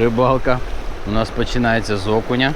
Рибалка у нас починається з окуня.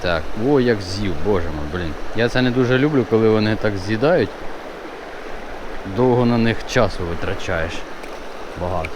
Так, о, як з'їв, боже мой, блін. Я це не дуже люблю, коли вони так з'їдають. Довго на них часу витрачаєш. Багато.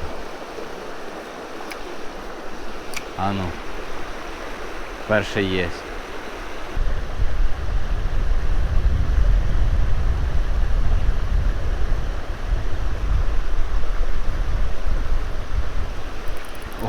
А ну. Перший є.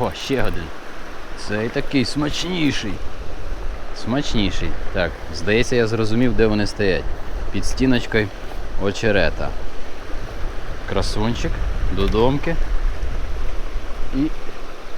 О, ще один. Цей такий смачніший. Смачніший. Так, здається, я зрозумів, де вони стоять. Під стіночкою очерета. Красунчик, додомки. І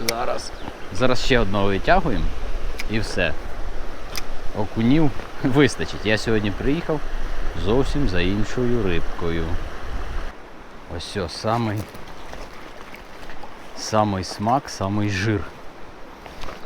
зараз. Зараз ще одного витягуємо і все. Окунів вистачить. Я сьогодні приїхав зовсім за іншою рибкою. Ось о, самий, самий смак, самий жир.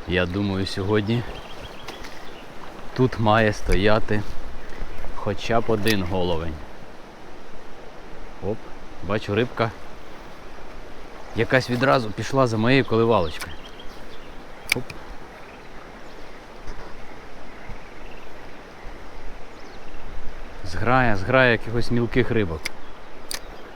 Я думаю, сьогодні тут має стояти хоча б один головень. Оп, бачу, рибка якась відразу пішла за моєю коливалочкою. Оп. Зграя, зграя якихось мілких рибок.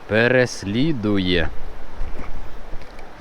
Переслідує.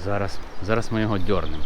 Зараз, зараз ми його дьорнемо.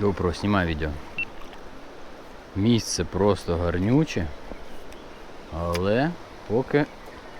GoPro, знімай відео. Місце просто гарнюче, але поки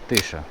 тиша.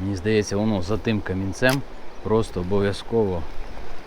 Мені здається, воно за тим камінцем просто обов'язково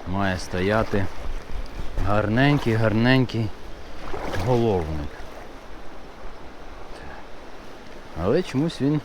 має стояти гарненький, гарненький головник. Але чомусь він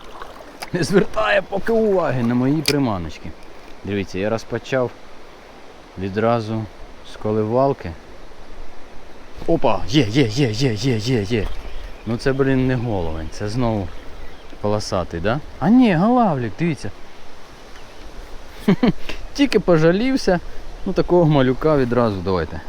не звертає поки уваги на мої приманочки. Дивіться, я розпочав відразу з коливалки. Опа! Є, є, є, є, є, є, є. Ну це, блін, не головень, це знову полосатий, да? А ні, галавлік, дивіться. Тільки пожалівся. Ну такого малюка відразу давайте.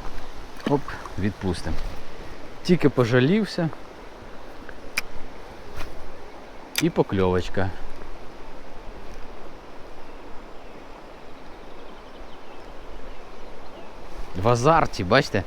Оп, відпустимо. Тільки пожалівся. І покльовочка. В азарті, бачите?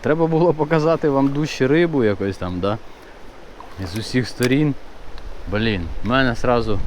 Треба було показати вам дужче рибу якось там, да? З усіх сторін. Блін, в мене сразу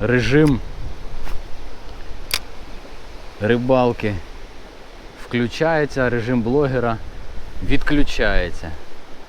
режим рибалки включається, режим блогера відключається.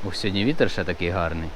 Ох, сьогодні вітер ще такий гарний.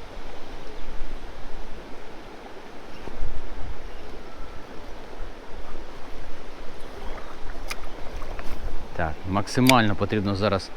Так, максимально потрібно зараз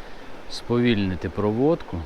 сповільнити проводку.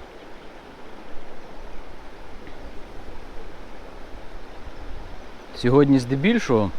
Сьогодні здебільшого.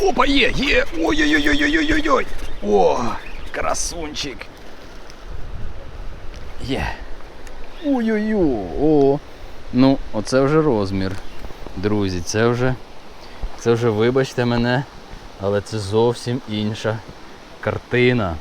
Опа, є, є! Ой-ой-ой-ой-ой-ой-ой! О, красунчик! Є! Ой-ой-ой! О! Ну, оце вже розмір. Друзі, це вже. Це вже, вибачте мене, але це зовсім інша картина.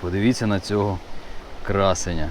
Подивіться на цього красення.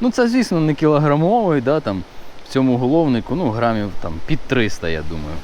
Ну це, звісно, не кілограмовий, да, там, в цьому головнику, ну, грамів там, під 300, я думаю.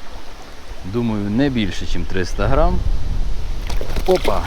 Думаю, не більше, ніж 300 грам. Опа!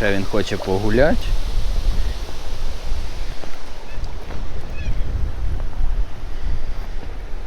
Ще він хоче погуляти.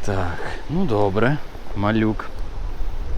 Так, ну добре, малюк.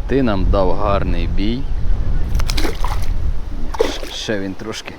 Ти нам дав гарний бій. Ще він трошки.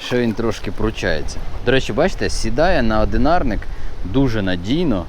Ще він трошки пручається. До речі, бачите, сідає на одинарник дуже надійно.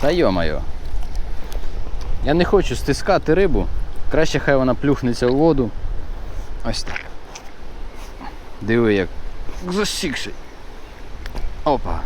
Та йо-моє. Я не хочу стискати рибу. Краще хай вона плюхнеться у воду. Ось так. Диви, як засікший. Опа.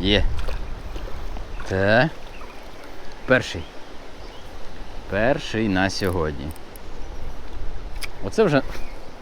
Є. Так. Перший. Перший на сьогодні. Оце вже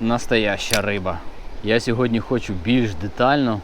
настояща риба. Я сьогодні хочу більш детально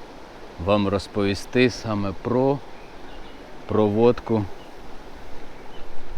вам розповісти саме про проводку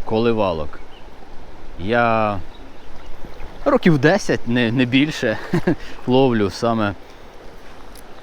коливалок. Я років 10, не, не більше, ловлю саме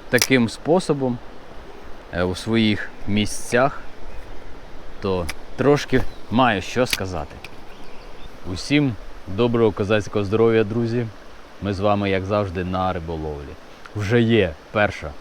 таким способом е, у своїх місцях, то трошки маю що сказати. Усім доброго козацького здоров'я, друзі. Ми з вами, як завжди, на риболовлі. Вже є перша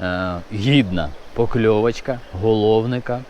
е, гідна покльовочка, головника.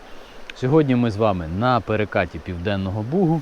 Сьогодні ми з вами на перекаті Південного Бугу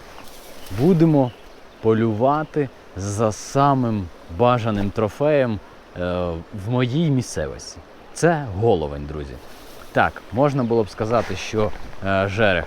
будемо полювати за самим бажаним трофеєм е, в моїй місцевості. Це головень, друзі. Так, можна було б сказати, що е, жерех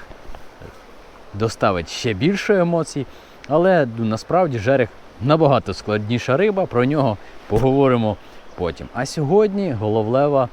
доставить ще більше емоцій, але ну, насправді жерех набагато складніша риба, про нього поговоримо потім. А сьогодні головлева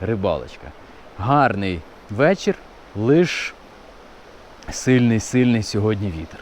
рибалочка. Гарний вечір, лиш сильний, сильний сьогодні вітер.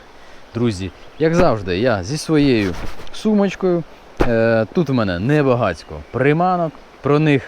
Друзі, як завжди, я зі своєю сумочкою. Е, тут у мене небагацько приманок. Про них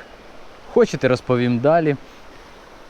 хочете розповім далі.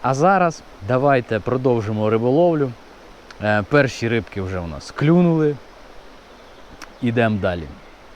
А зараз давайте продовжимо риболовлю. Е, перші рибки вже у нас клюнули. Ідемо далі.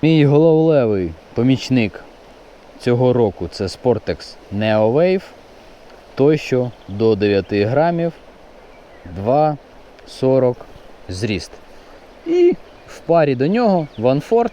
Мій головлевий помічник цього року це Sportex Neo Wave. Той, що до 9 грамів 2,40 зріст. Парі до нього Ванфорд.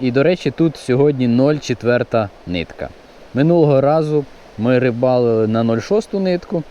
І, до речі, тут сьогодні 0,4 нитка. Минулого разу ми рибалили на 0,6 нитку.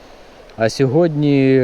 А сьогодні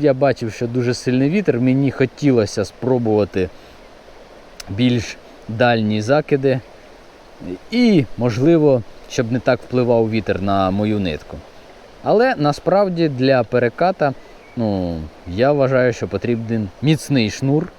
я бачив, що дуже сильний вітер. Мені хотілося спробувати більш дальні закиди. І, можливо, щоб не так впливав вітер на мою нитку. Але насправді для переката ну, я вважаю, що потрібен міцний шнур,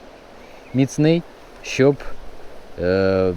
міцний, щоб е,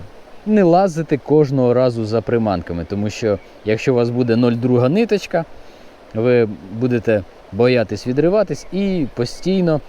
не лазити кожного разу за приманками. Тому що якщо у вас буде 0,2 ниточка, ви будете боятись відриватись і постійно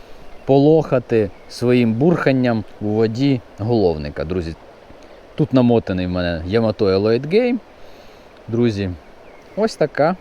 полохати своїм бурханням у воді головника. Друзі, тут намотаний в мене Yamato Eloid Game. Друзі, ось така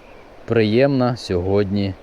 приємна сьогодні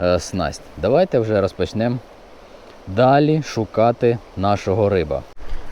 е, снасть. Давайте вже розпочнемо далі шукати нашого риба.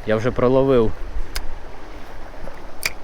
Я вже проловив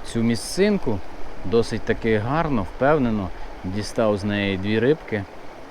цю місцинку досить таки гарно, впевнено. Дістав з неї дві рибки.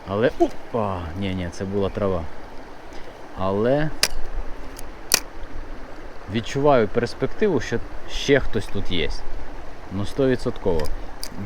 Але. Опа! Ні, ні, це була трава. Але відчуваю перспективу, що ще хтось тут є. Ну, 100%.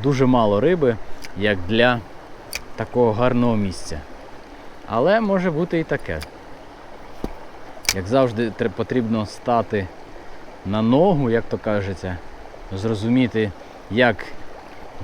Дуже мало риби, як для такого гарного місця. Але може бути і таке. Як завжди, потрібно стати на ногу, як то кажеться, зрозуміти, як,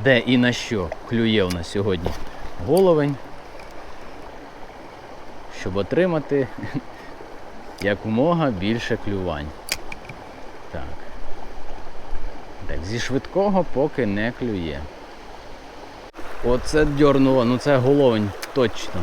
де і на що клює у нас сьогодні головень, щоб отримати якомога більше клювань. Так. Так, зі швидкого поки не клює. Оце дьорнуло, ну це головень точно.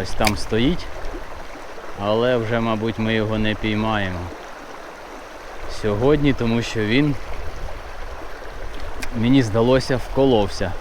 Ось там стоїть. Але вже, мабуть, ми його не піймаємо сьогодні, тому що він, мені здалося, вколовся.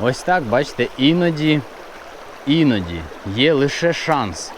Ось так, бачите, іноді, іноді є лише шанс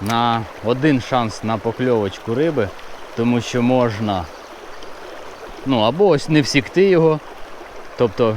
на один шанс на покльовочку риби, тому що можна ну або ось не всікти його. Тобто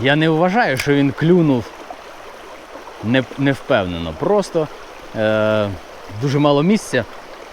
я не вважаю, що він клюнув не, не впевнено. Просто е, дуже мало місця,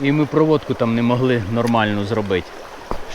і ми проводку там не могли нормально зробити,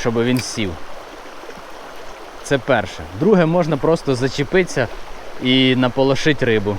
щоб він сів. Це перше. Друге, можна просто зачепитися і наполошити рибу.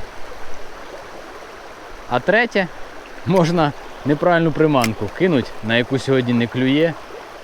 А третє, можна неправильну приманку кинуть, на яку сьогодні не клює,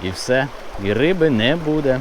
і все. І риби не буде.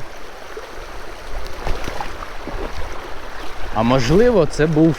А можливо, це був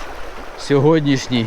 сьогоднішній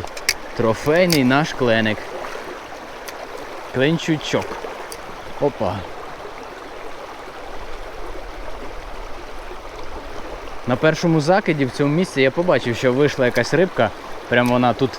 трофейний наш кленик. Кленчучок. Опа. На першому закиді в цьому місці я побачив, що вийшла якась рибка. Прям вона тут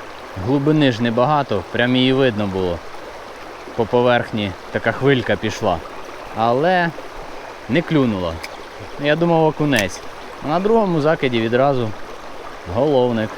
глибини ж небагато, прям її видно було. По поверхні така хвилька пішла. Але не клюнула. Я думав окунець. На другому закиді відразу головник.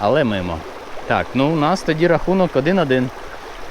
Але мимо. Так, ну у нас тоді рахунок 1-1.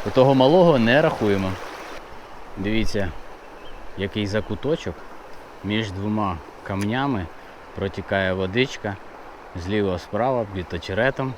У того малого не рахуємо. Дивіться, який закуточок між двома камнями протікає водичка зліва справа під очеретом.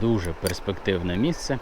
Дуже перспективне місце.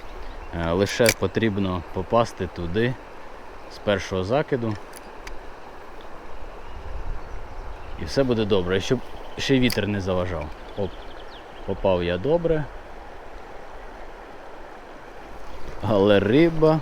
Е, Лише потрібно попасти туди з першого закиду. І все буде добре. Щоб ще й вітер не заважав. Оп, попав я добре. Але риба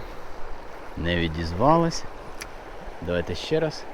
не відізвалась. Давайте ще раз.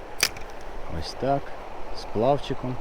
Ось так. З плавчиком.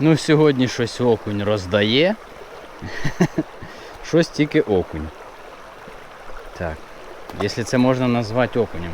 Ну, сьогодні щось окунь роздає. Щось тільки окунь. Так, якщо це можна назвати окунем.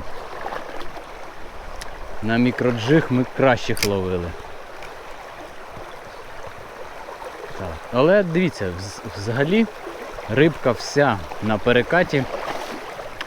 На мікроджиг ми кращих ловили. Так. Але дивіться, взагалі рибка вся на перекаті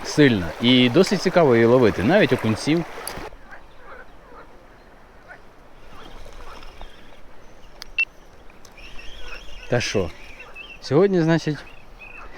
сильна. І досить цікаво її ловити, навіть окунців. Та що? Сьогодні, значить,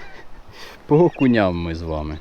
по окуням ми з вами.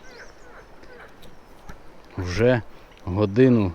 Вже годину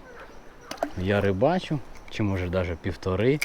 я рибачу, чи може навіть півтори.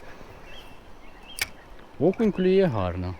Окунь клює гарно.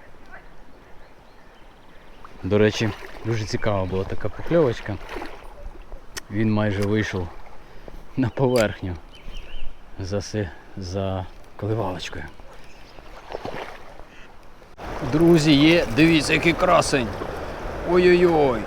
До речі, дуже цікава була така покльовочка. Він майже вийшов на поверхню за, за коливалочкою. Друзі, є, дивіться, який красень. Ой-ой-ой.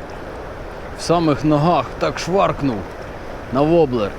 В самих ногах так шваркнув на воблер.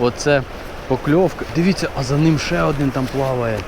Оце покльовка. Дивіться, а за ним ще один там плаває.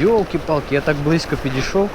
Йолки-палки, я так близько підійшов.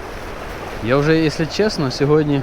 Я вже, якщо чесно, сьогодні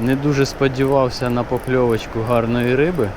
не дуже сподівався на покльовочку гарної риби.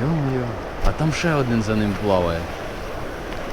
Йо-моє, а там ще один за ним плаває.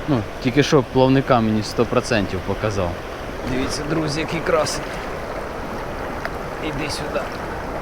Ну, тільки що плавника мені 100% показав. Дивіться, друзі, який красень. Іди сюди.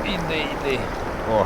Іди, іди. О.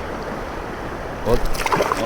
От,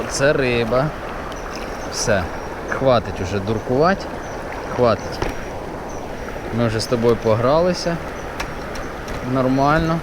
оце риба. Все. Хватить уже дуркувати. Хватить. Ми вже з тобою погралися. Нормально.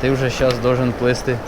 Ти вже зараз должен плисти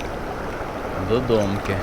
до домки.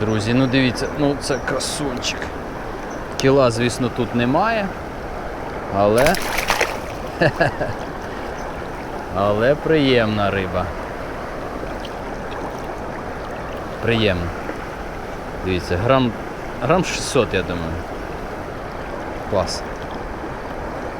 Друзі, ну дивіться, ну це красунчик. Кіла, звісно, тут немає. Але. Але приємна риба. Приємно. Дивіться, грам, грам 600, я думаю. Клас.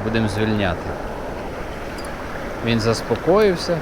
Будемо звільняти. Він заспокоївся.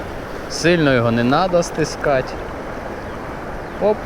Сильно його не треба стискати. Оп,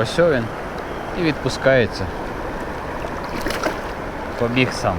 ось він. І відпускається. Побіг сам.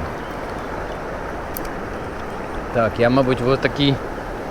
Так, я, мабуть, в такій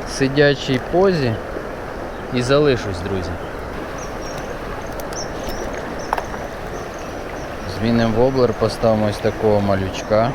сидячій позі і залишусь, друзі. Змінимо воблер, поставимо ось такого малючка.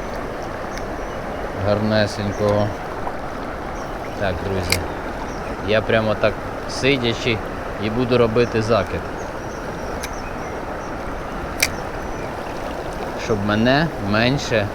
Гарнесенького. Так, друзі. Я прямо так сидячи і буду робити закид. Щоб мене менше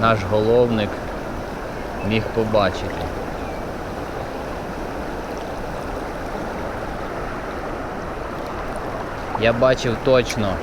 наш головник міг побачити. Я бачив точно,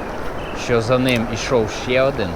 що за ним ішов ще один.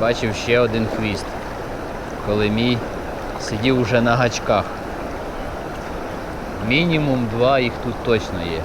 Бачив ще один хвіст, коли мій сидів уже на гачках. Мінімум два їх тут точно є.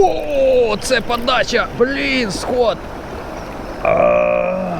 О, це подача! Блін, сход! А.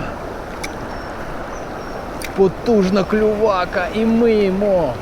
Потужна клювака і мимо.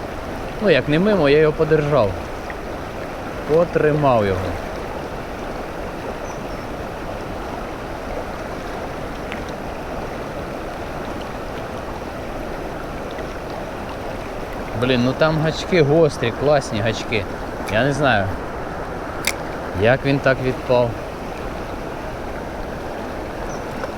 Ну як не мимо, я його подержав. Потримав його. Блін, ну там гачки гострі, класні гачки. Я не знаю. Як він так відпав.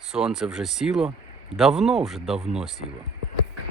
Сонце вже сіло. Давно вже давно сіло.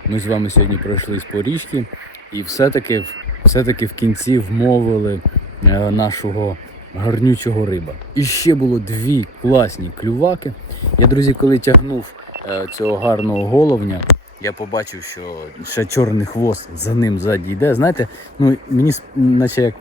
Ми з вами сьогодні пройшлись по річці і все-таки, все-таки в кінці вмовили е, нашого гарнючого риба. І ще було дві класні клюваки. Я, друзі, коли тягнув е, цього гарного головня, я побачив, що ще чорний хвост за ним ззаді йде. Знаєте, ну мені наче як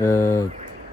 е,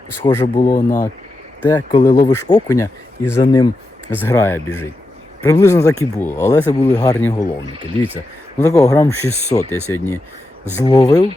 схоже було на те, коли ловиш окуня і за ним зграя біжить. Приблизно так і було, але це були гарні головники. Дивіться, ну такого грам 600 я сьогодні зловив.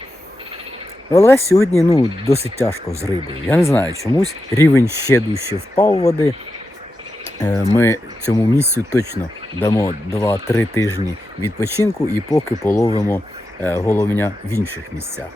Але сьогодні ну, досить тяжко з рибою. Я не знаю чомусь. Рівень ще дужче впав води. Е, Ми цьому місцю точно дамо 2-3 тижні відпочинку і поки половимо е, головня в інших місцях.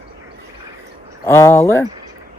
Але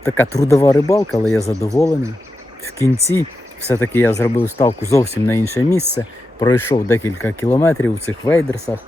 така трудова рибалка, але я задоволений. В кінці все-таки я зробив ставку зовсім на інше місце, пройшов декілька кілометрів у цих вейдерсах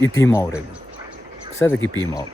і піймав рибу. Все-таки піймав.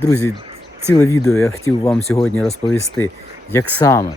Друзі, ціле відео я хотів вам сьогодні розповісти, як саме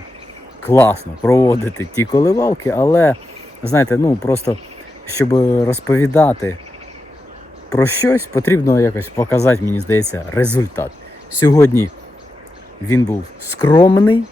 класно проводити ті коливалки, але знаєте, ну просто щоб розповідати про щось, потрібно якось показати, мені здається, результат. Сьогодні він був скромний,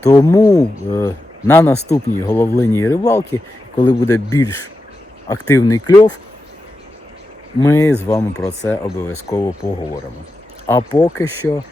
тому е, на наступній головлиній рибалки, коли буде більш активний кльов, ми з вами про це обов'язково поговоримо. А поки що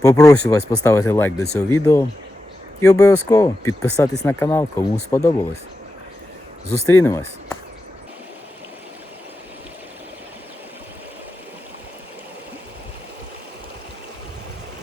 попрошу вас поставити лайк до цього відео і обов'язково підписатись на канал, кому сподобалось. Зустрінемось!